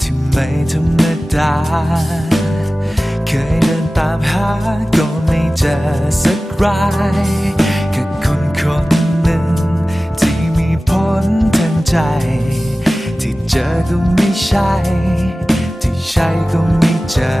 ที่ไม่ธรรมดา เคยเดินตามหาก็ไม่เจอสักรายกับคนคนหนึ่ง ที่มีผลทังใจ ที่เจอก็ไม่ใช่ ที่ใช่ก็ไม่เจอ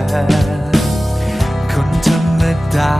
คนธรรมดา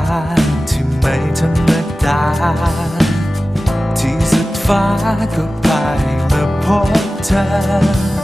ที่ไม่ธรรมดา ที่สุดฟ้าก็พายมาพบเธอ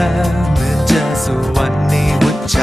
อเหมือนเจอสวรรค์ในหัวใจ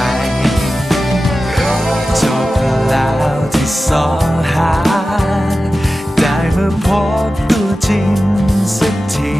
จบแล้วที่สอหา ได้มาพบตัวจริงสักที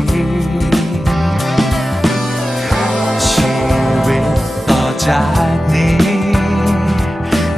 ชีวิตต่อจากนี้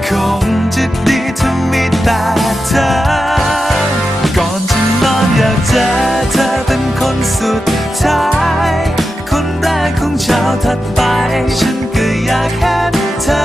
คงจะดีถ้ามีแต่เธอ ก่อนจะนอนอยากเจอเธอเป็นคนสุด ถัดไป ฉันก็อยากเห็นเธอ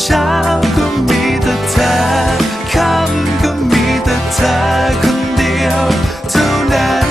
เช้าก็มีแต่เธอ ค่ำก็มีแต่เธอคนเดียวเท่านั้น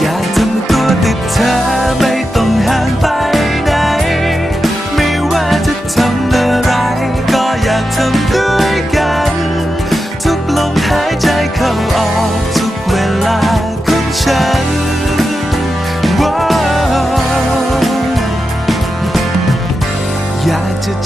อยากทำตัวติดเธอ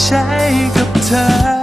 ใช้กับเธอ